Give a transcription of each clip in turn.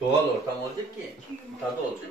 Doğal ortam olacak ki tadı olacak.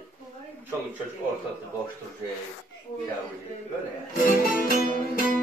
Çoluk çocuk ortalıkta koşturacak. Şey yapacak. Böyle yani.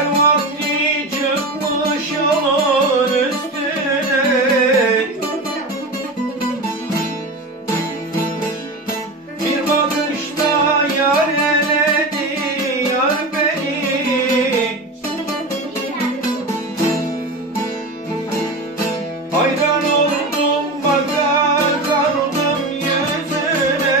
Hayran oldum bakar kaldım yüzüne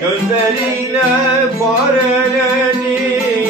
Gözleriyle fareledi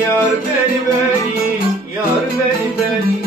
yar beni beni yar beni beni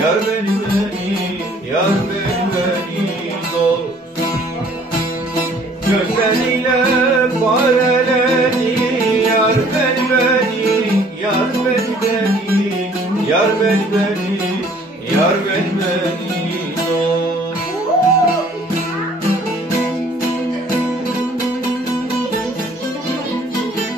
yar beni beni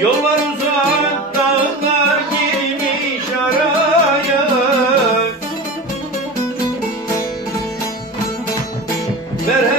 Yollar uzak, dağlar girmiş araya. Merhem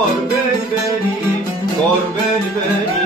kor beni beni Kor beni beni,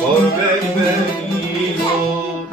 kor beni beni kor.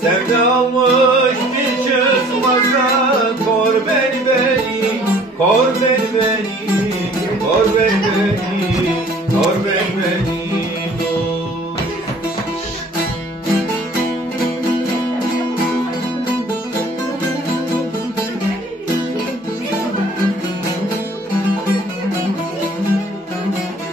Sevde almış bir çıkmaza Kor beni beni, kor beni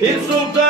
resultado.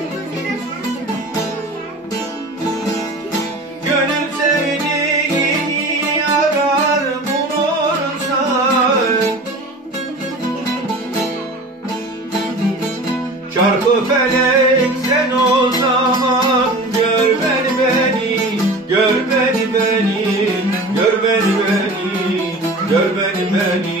Felek sen o zaman. Gör beni beni, gör beni beni. Gör beni beni, gör beni beni.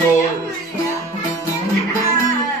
Dost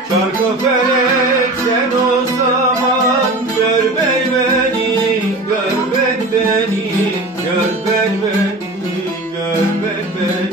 Çarpı felek sen o zaman. Gör beni beni, gör beni beni. Gör beni beni, gör beni beni